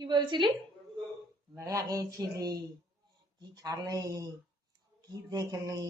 কি বলছিলি? মেলা গেছিলি কি খালি কি দেখলি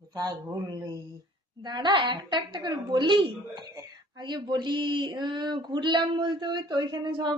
কোথায় ঘুরলি? দাঁড়া একটা একটা করে বলি। আগে বলি ঘুরলাম বলতে ওই তো ওইখানে সব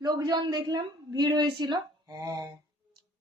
লোকজন দেখলাম ভিড় হয়েছিল। হ্যাঁ।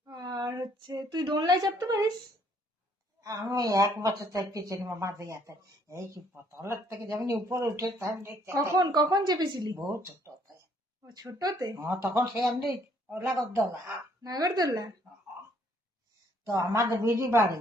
আর হচ্ছে তুই দোলনায় চাপতে পারিস? আমি এক বছর থেকে সিনেমা মাঝে গেছে এই কি তলের থেকে যেমনি উপরে উঠে কখন কখন চেপেছিলি? বহু ছোট। ও ছোটতে? হ্যাঁ তখন সে এমনি ওলা করদলা নাগরদোল্লা তো আমাদের বিড়ি বাড়ি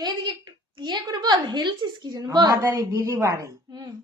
এইদিকে একটু ইয়ে করে বল হেলছিস কি বল। আমাদের এই বিড়ি বাড়ি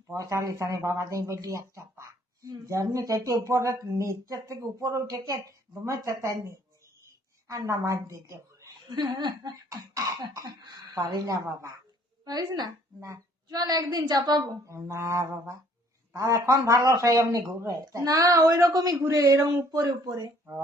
পঁয়তাল্লিশ আমি বাবা দিন বললি এক চাপা। যেমনি থেকে উপরে নিচের থেকে উপরে উঠেছে ঘুমাইতে তাই নি আর নামাজ দিতে পারি না বাবা। পারিস না? না। চল একদিন চাপাবো। না বাবা। এখন ভালো সেই এমনি ঘুরে না ওই রকমই ঘুরে এরকম উপরে উপরে। ও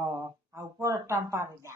আর উপরের টাম পারি না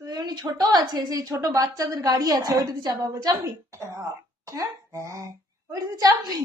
তো এমনি ছোট আছে সেই ছোট বাচ্চাদের গাড়ি আছে ওইটাতে চাপাবো চাপবি? হ্যাঁ? হ্যাঁ। ওইটাতে চাপবি?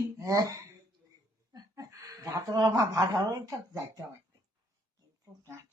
যাত্রা আমার ভালো হয়েছে যাইতে হবে।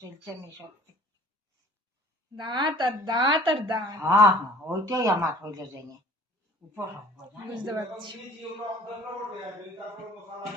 চলছে নি সত্যি। দাঁত আর দাঁত আর দাঁত হ্যাঁ হ্যাঁ ওইটাই আমার হইলে জেনে। উপর বুঝতে পারছি।